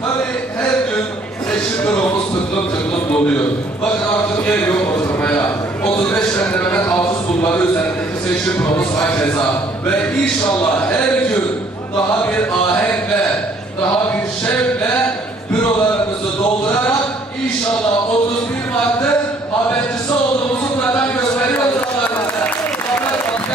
Tabii her gün seçim büromuz tıklım tıklım doluyor. Bakın artık yer yok oturmaya. 35 tane Mehmet Hafız Bulvarı üzerindeki seçim büromuz hakeza. Ve inşallah her gün daha bir ahenkle, daha bir şevkle bürolarımızı doldurarak inşallah 31 Mart'ta habercisi olduğumuzu buradan gösteriyoruz onlarımıza. Mehmet Başkan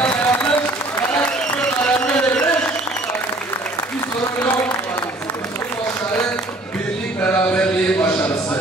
ayarlı, Mehmet Başkan ayarlı verilmiş. Bir sorun yok. Bu başarı birlik beraberliğin başarısı.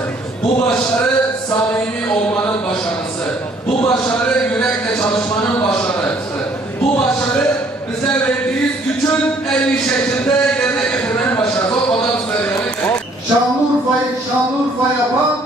Bu başarı samimi olmanın başarısı. Bu başarı yürekle çalışmanın başarısı. Bu başarı bize verdiğiniz gücün en iyi şekilde yerine getirmenin başarısı. O kadar söylüyorum. Şanlıurfa'yı Şanlıurfa yapan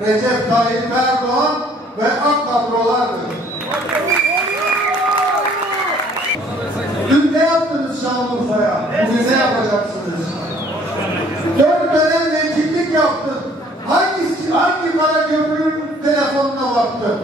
Recep Tayyip Erdoğan ve AK kadrolardır. Dün ne yaptınız Şanlıurfa'ya? Bugün ne yapacaksınız? Hangi kara köprünün telefonuna baktın?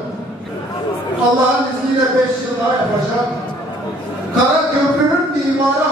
Allah'ın izniyle beş yıl daha yapacak. Kara köprünün mimarı.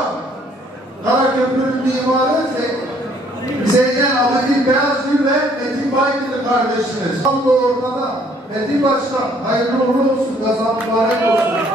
Kara köprünün mimarı Ze- Zeynel Abidin Beyazgül ve Metin Baygın'ın kardeşiniz. Tam da ortada. Metin Başkan hayırlı uğurlu olsun. Kazan mübarek olsun.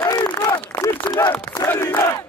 Eyvah! Çiftçiler seninle!